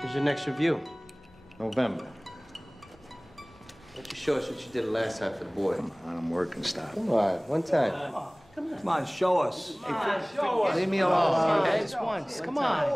When's your next review? November. Why don't you show us what you did last time for the board? I'm working stop. Come on, one time. Come on, come on, Come on show us. Leave me alone. Just once, come on.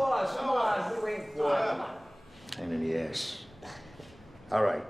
Pain in the ass. All right.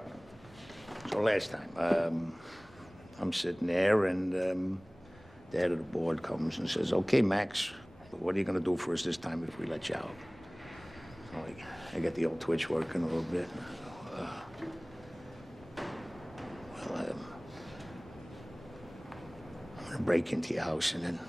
So last time, um, I'm sitting there and, um, the head of the board comes and says, okay, Max, what are you gonna do for us this time if we let you out? So I, get the old twitch working a little bit. Uh, well, I'm gonna break into your house and then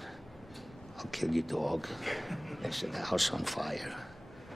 I'll kill your dog and set the house on fire.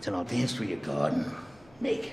Then I'll dance through your garden, naked,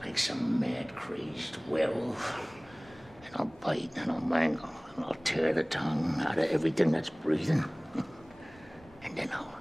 like some mad, crazed werewolf. And I'll bite and I'll mangle and I'll tear the tongue out of everything that's breathing. And then I'll,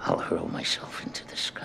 I'll hurl myself into the sky,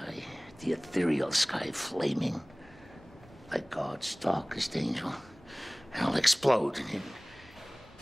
the ethereal sky flaming like God's darkest angel. And I'll explode in,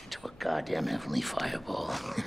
into a goddamn heavenly fireball.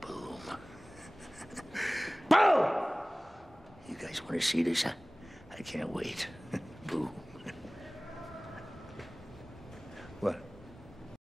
Boom. Boom! You guys want to see this? I, I can't wait. Boom. what?